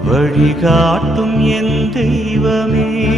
வழிகாட்டும் என் தெய்வமே.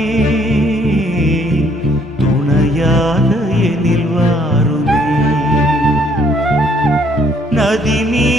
துணையாக எனில் வாருமே. நதி நீ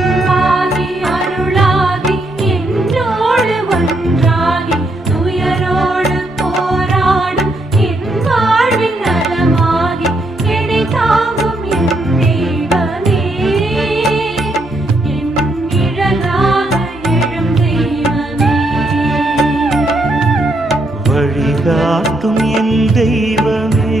தெய்வமே.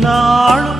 நாளும்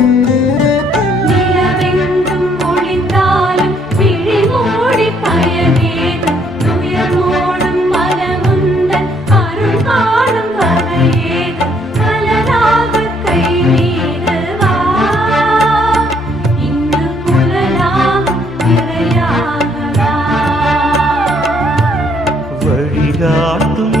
yardım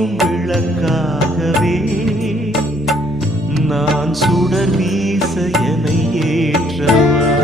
விளக்கும் விளக்காகவே நான் சுடர் வீச என ஏற்றவன்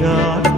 God.